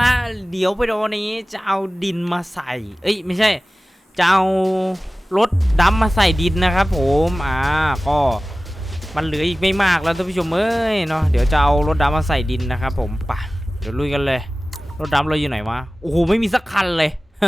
ละเดี๋ยวไปโดนนี้จะเอาดินมาใส่ เอ้ยไม่ใช่ จะเอารถดำมาใส่ดินนะครับ ผมอ่าก็มันเหลืออีกไม่มากแล้วท่านผู้ชมเอ้ยเนาะเดี๋ยวจะเอารถดำมาใส่ดินนะครับ ผมไปเดี๋ยวลุยกันเลย รถดำเราอยู่ไหนวะโอ้โหไม่มีสักคันเลยเอ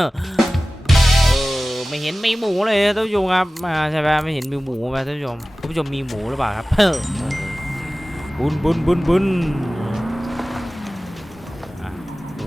อไม่เห็นไมีหมูเลยท่านผู้ชมครับอ่าใช่ไหมไม่เห็นมีหมูไหมท่านผู้ชมท่านผู้ชมมีหมูหรือเปล่าครับเฮ้อบุญบุญบุญบุญ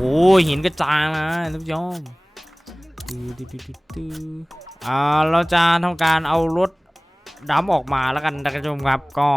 อ้หินกระจายนะท่านผู้ชมตื้อตื้อตื้อตื้อตื้ออ่าเราจะทำการเอารถดำออกมาแล้วกันท่านผู้ชมครับก็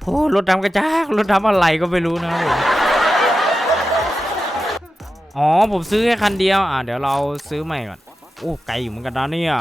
โอ้รถดำกระจากรถดำอะไรก็ไม่รู้นะผมอ๋อผมซื้อแค่คันเดียว อ่าเดี๋ยวเราซื้อใหม่ก่อน โอ้ไกลอยู่เหมือนกันนะเนี่ย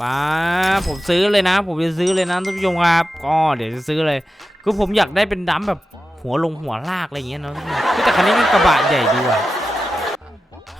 ป้าผมซื้อเลยนะ ผมจะซื้อเลยนะท่านผู้ชมครับก็เดี๋ยวจะซื้อเลย คือผมอยากได้เป็นดำแบบ หัวลงหัวลากอะไรอย่างเงี้ยเนาะแต่คันนี้มันกระบะใหญ่ดีว่ะ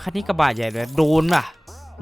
คันนี้กระบะใหญ่เลยโดนป่ะ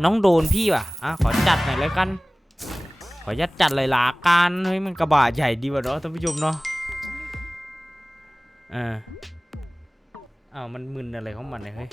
น้องโดนพี่ป่ะอะขอจัดหน่อยแล้วกัน ขอยัดจัดเลยหละกันเฮ้ยมันกระบะใหญ่ดีว่ะเนาะท่านผู้ชมเนาะอ่าอ้าวมันมึนอะไรของมันเนี่ยเฮ้ย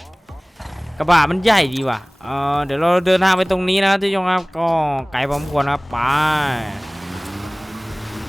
กระบะมันใหญ่ดีว่ะเออเดี๋ยวเราเดินทางไปตรงนี้นะครับท่านผู้ชมครับก็ไกลพอสมควรครับไป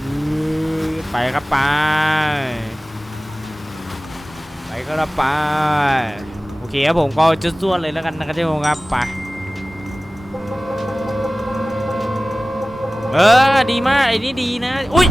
อือไปครับไป ไปก็รับไปโอเคครับผมก็จะส่วนเลยแล้วกันนะครับท่านผู้ชมครับไปเออดีมากไอ้นี่ดีนะอุ้ย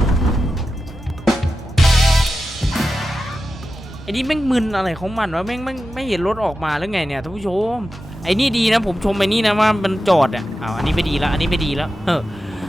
ไอ้นี่แม่งมึนอะไรของมันวะแม่งแม่งไม่เห็นรถออกมาแล้วไงเนี่ยท่านผู้ชมไอ้นี่ดีนะผมชมไอ้นี่นะว่ามันจอดอะอ้าวอันนี้ไม่ดีแล้วอันนี้ไม่ดีแล้วเออ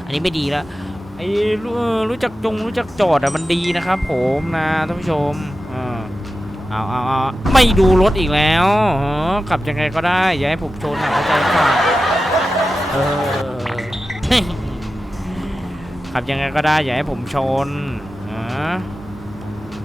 อันนี้ไม่ดีแล้วไอ้รู้รู้จักจงรู้จักจอดอะมันดีนะครับผมนะท่านผู้ชม เอาเอาเอาไม่ดูรถอีกแล้วขับยังไงก็ได้ อย่าให้ผมชนนะเข้าใจป่ะเออขับยังไงก็ได้ อย่าให้ผมชน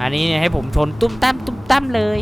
อันนี้ให้ผมชนตุ้มตั้มตุ้มตั้มเลย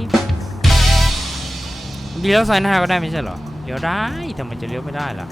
เลี้ยวซ้ายหน้าก็ได้ไม่ใช่เหรอเลี้ยวได้ทำไมจะเลี้ยวไม่ได้ล่ะ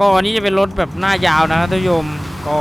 ก็อันนี้จะเป็นรถแบบหน้ายาวนะครับท่านผู้ชมก็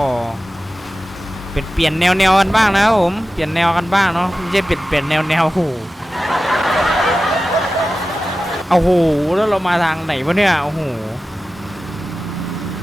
เป็นเปลี่ยนแนวแนวกันบ้างนะครับผมเปลี่ยนแนวกันบ้างเนาะไม่ใช่เปลี่ยนเปลี่ยนแนวแนวโอ้โหโอ้โหแล้วเรามาทางไหนวะเนี่ยโอ้โห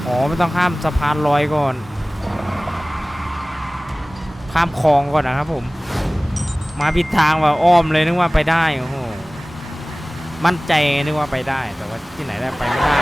อ๋อไม่ต้องข้ามสะพานลอยก่อน ข้ามคลองก่อนนะครับผม มาผิดทางว่าอ้อมเลยนึกว่าไปได้โอ้โหมั่นใจนึกว่าไปได้ แต่ว่าที่ไหนได้ไปไม่ได้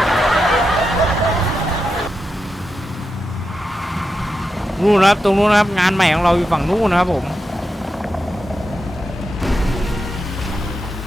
นู่นนะครับตรงนู้นนะครับงานใหม่ของเราอยู่ฝั่งนู้นนะครับผม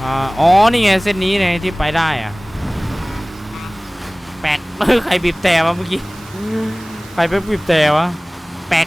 อ่าอ๋อนี่ไงเส้นนี้ไงที่ไปได้อะแปดใครบีบแต่วะเมื่อกี้ใครไปบีบแต่วะแปด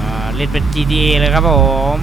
อ่าเล่นเป็น GTA เลยครับผม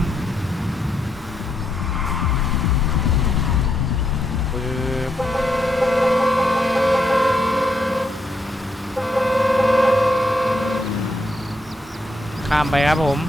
ามไปครับผม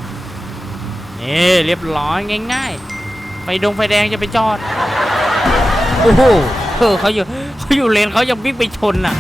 นี่เรียบร้อยง่ายๆไฟดงไฟแดงจะไปจอดโอ้โหเออเขาอยู่เขาอยู่เลนเขายังวิ่งไปชนอะ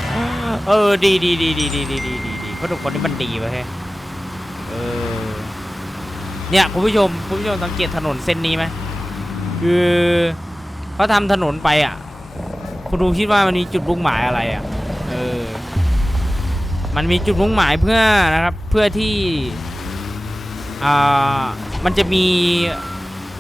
เออดีดีดีดีดีดีดีดีดีเพราะทุกคนนี่มันดีไปเฮ้เออเนี่ยคุณผู้ชมคุณผู้ชมสังเกตถนนเส้นนี้ไหมคือเขาทำถนนไปอะ คุณดูคิดว่ามันมีจุดมุ่งหมายอะไรอะเออมันมีจุดมุ่งหมายเพื่อนะครับ เพื่อที่ อ่ามันจะมี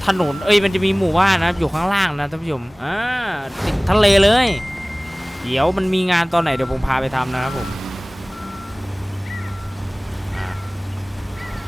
ถนน เอ้ย มันจะมีหมู่บ้านนะครับอยู่ข้างล่างนะท่านผู้ชมอ่าติดทะเลเลย เดี๋ยวมันมีงานตอนไหนเดี๋ยวผมพาไปทำนะครับผม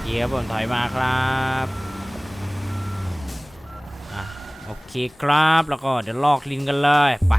เดี๋ยวผมถอยมาครับอะโอเคครับ แล้วก็เดี๋ยวลอกลินกันเลยไป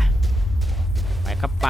ไปครับไป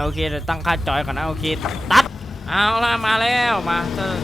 โอเคเดี๋ยวตั้งค่าจอยก่อนนะโอเคตัดเอาละมาแล้วมาเจอ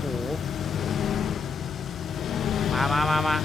โอ้โห มามามามา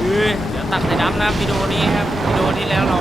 เดี๋ยวตักใส่น้ำนะวิดีโอนี้ครับวิดีโอที่แล้วเรา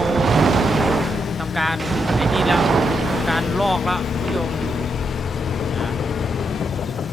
ทำการไอ้นี่แล้วทำการลอกแล้วผู้ชม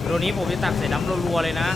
วิดีโอนี้ผมจะตักใส่น้ำรัวๆเลยนะ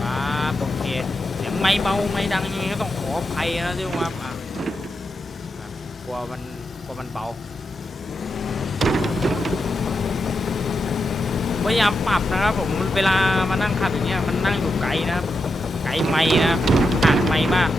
ครับโอเคเสียงไม่เบาไม่ดังยังไงก็ต้องขออภัยนะที่ว่าอะกลัวมันกลัวมันเบา พยายามปรับนะครับ ผมเวลามานั่งขับอย่างเงี้ยมันนั่งอยู่ไกลนะครับ ไกลไม่นะครับห่างไม่มาก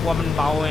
กลัวมันเบาไง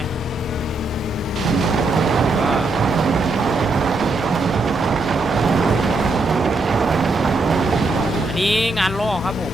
อันนี้งานลอกครับผม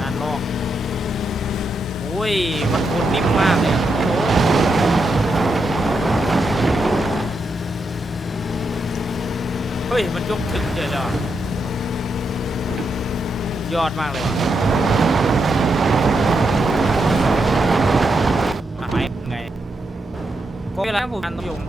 งานลอกโอ้ยมันคนนิ่มมากเลยอะโอ้โหเฮ้ ยมันยกถึงเจอเลยว่ะยอดมากเลยว่ะอะไปไงก็เวลาผมทันต้องยง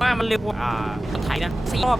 ว่ามันเร็วกว่าอ่ารถไถนะสี่รอบ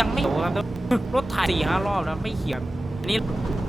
ยังไม่โตครับรถไถสี่ห้ารอบนะไม่เขียนอันนี้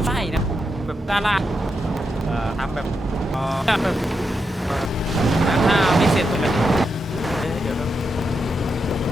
ใช่นะแบบด้านล่างทำแบบแบบเอ่อด้าไม่เสร็จตรงเลยเอ้ยเดี๋ยวนะ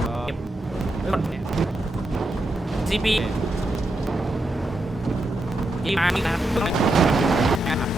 เอ่อเก็บ เอ้ยเนี่ย CB ที่มานี่นะครับนะครับ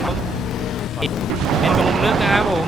เป็นตรงลึกนะครับผม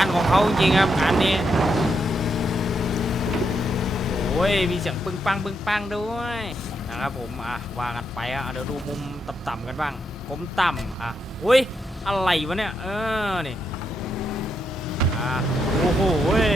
านของเขาจริงครับงานนี้โอ้ยมีเสียงปึ้งปังปึ้งปังด้วยนะครับผมอะว่ากันไปอะเดี๋ยวดูมุมต่ำๆกันบ้างผมต่ำอะอุ้ยอะไรวะเนี่ยเออนี่อะโอ้โหเว้ย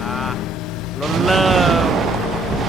อะลนเลอร์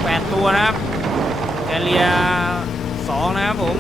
แปดตัวนะครับแกเลียสองนะครับผม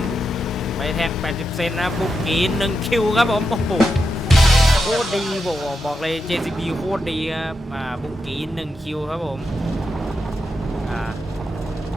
ไปแท็ก80 เซนนะครับบุกกีนหนึ่งคิวครับผมโอ้โห ตรดีบอกบอกเลย JCB โคตรดีครับอ่าบุกกีนหนึ่งคิวครับผมอ่า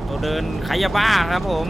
ตัวเดินขยาบ้าครับผม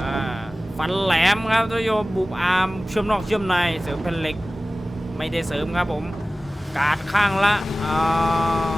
อ่าฟันแหลมครับตัวโยมบุบอาร์มเชื่อมนอกเชื่อมในเสริมแผ่นเหล็กไม่ได้เสริมครับผม กาดข้างละอ่า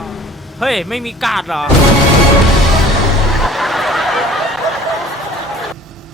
เฮ้ย ไม่มีกาดหรอ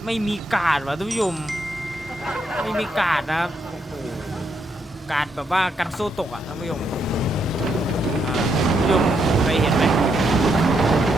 ไม่มีกาดวะท่านผู้ชมไม่มีกาดนะครับ การแบบว่ากันสู้ตกอะท่านผู้ชมอ่าท่านผู้ชมเคยเห็นไหม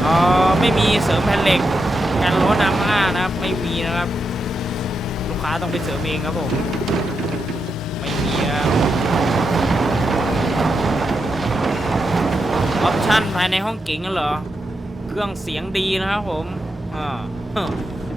อ๋อไม่มีเสริมแผ่นเหล็กกันล้อน้ำอ้านะครับ ไม่มีนะครับ ลูกค้าต้องไปเสริมเองครับผมไม่มีครับออปชั่นภายในห้องเก๋งเหรอเครื่องเสียงดีนะครับผมอ่า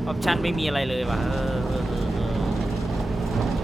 ออปชั่นไม่มีอะไรเลยว่ะเออ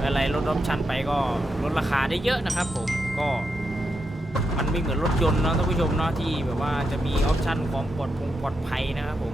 อะไรลดออปชั่นไปก็ลดราคาได้เยอะนะครับผมก็มันไม่เหมือนรถยนต์นะท่านผู้ชมเนาะที่แบบว่าจะมีออปชั่นความปลอดพงปลอดภัยนะครับผม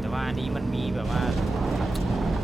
แต่ว่าอันนี้มันมีแบบว่า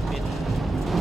เป็น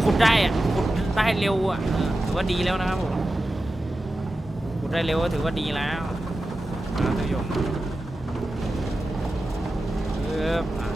ขุดได้อะขุดได้เร็วอะถือว่าดีแล้วนะครับผมขุดได้เร็วก็ถือว่าดีแล้วท่านผู้ชมเอออะ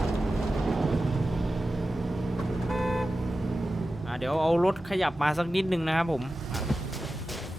อะ เดี๋ยวเอารถขยับมาสักนิดนึงนะครับผม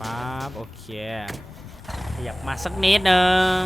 ปั๊บโอเค ขยับมาสักนิดนึง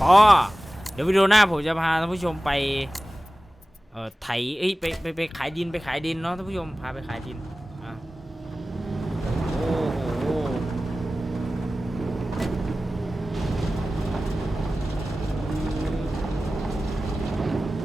พอเดี๋ยววิดีโอหน้าผมจะพาท่านผู้ชมไป เอ่อไถเอ้ยไปไปไปขายดินไปขายดินเนาะท่านผู้ชมพาไปขายดินอะโอ้โห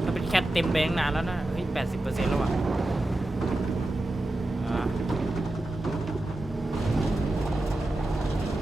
ถ้าเป็นแคทเต็มแบงค์นานแล้วนะ เฮ้ยแปดสิบเปอร์เซ็นต์แล้วอะ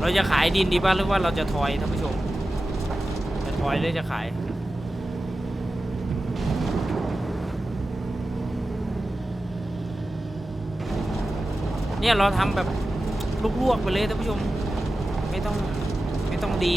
เราจะขายดินดีป่ะหรือว่าเราจะทอยท่านผู้ชม จะทอยหรือจะขาย เนี่ยเราทำแบบลวกๆไปเลยท่านผู้ชม ไม่ต้องไม่ต้องดี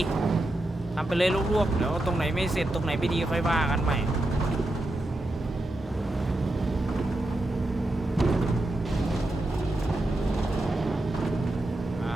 ทำไปเลยลวกๆเดี๋ยวตรงไหนไม่เสร็จตรงไหนไม่ดีค่อยว่ากันใหม่ อะ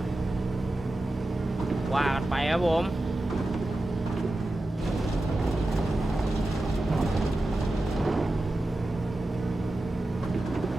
ว่ากันไปครับผม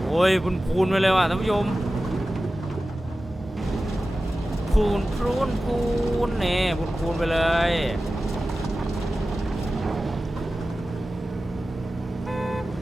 โอ้ยพูนพูนไปเลยว่ะท่านผู้ชมพูนพูนพูนเนี่ยพูนพูนไปเลย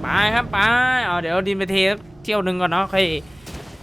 ไปครับไปเอาเดี๋ยวดินไปเทเที่ยวหนึ่งก่อนเนาะค่อย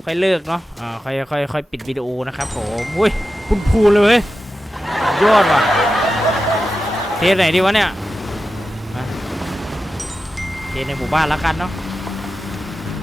ค่อยเลิกเนาะอ่าค่อยค่อยค่อยปิดวิดีโอนะครับผมอุ้ย พูนพูนเลยเว้ยยอดว่ะเทไหนดีวะเนี่ยมาเทในหมู่บ้านแล้วกันเนาะ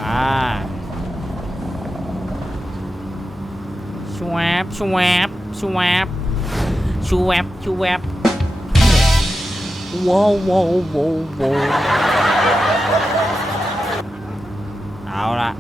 อ่าชวบชวบชวบชวบชวบว้าวว้าวว้าวว้าวเอาละ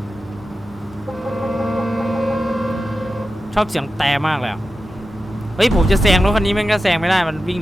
ชอบเสียงแต่มากเลยอะ เฮ้ยผมจะแซงรถคันนี้แม่งก็แซงไม่ได้มันวิ่ง